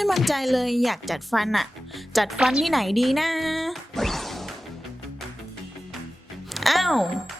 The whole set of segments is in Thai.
อยมั่นใจเลยอยากจัดฟันอะจัดฟันที่ไหนดีนะอ้าว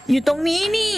อยู่ตรงนี้นี่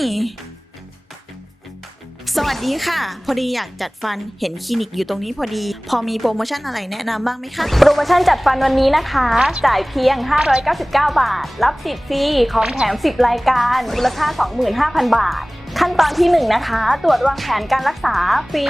สวัสดีค่ะ พอดีอยากจัดฟันเห็นคลินิกอยู่ตรงนี้พอดี พอมีโปรโมชั่นอะไรแนะนำบ้างไหมคะ โปรโมชั่นจัดฟันวันนี้นะคะ จ่ายเพียง 599 บาท รับสิทธิ์ฟรีของแถม 10 รายการมูลค่า 25,000 บาท ขั้นตอนที่ 1 นะคะ ตรวจวางแผนการรักษาฟรี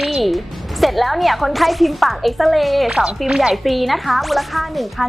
เสร็จแล้วเนี่ยคนไข้พิมพ์ปากเอ็กซเรย์2ฟิล์มใหญ่ฟรีนะคะ มูลค่า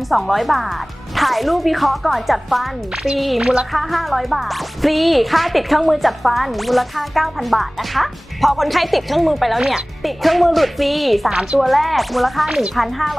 1,200 บาท ถ่ายรูปวิเคราะห์ก่อนจัดฟัน ฟรี มูลค่า 500 บาท ฟรี ค่าติดเครื่องมือจัดฟัน มูลค่า 9,000 บาทนะคะ พอคนไข้ติดเครื่องมือไปแล้วเนี่ย ติดเครื่องมือหลุดฟรี 3 ตัวแรก มูลค่า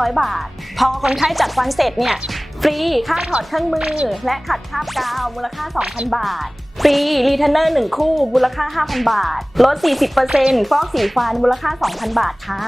1,500 บาท พอคนไข้จัดฟันเสร็จเนี่ย ฟรี ค่าถอดเครื่องมือ และขัดคราบกาว มูลค่า 2,000 บาท ฟรีรีเทนเนอร์1คู่มูลค่า 5,000 บาท ลด 40%ฟอกสีฟันมูลค่า 2,000 บาทค่ะ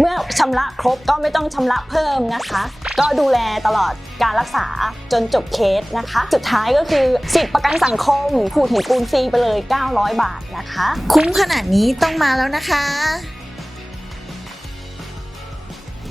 เมื่อชำระครบก็ไม่ต้องชำระเพิ่มนะคะ ก็ดูแลตลอดการรักษาจนจบเคสนะคะ สุดท้ายก็คือสิทธิประกันสังคมขูดหินปูนฟรีไปเลย 900 บาทนะคะ คุ้มขนาดนี้ต้องมาแล้วนะคะ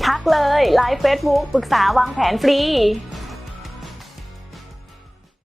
ทักเลยไลฟ์เฟซบุ๊กปรึกษาวางแผนฟรี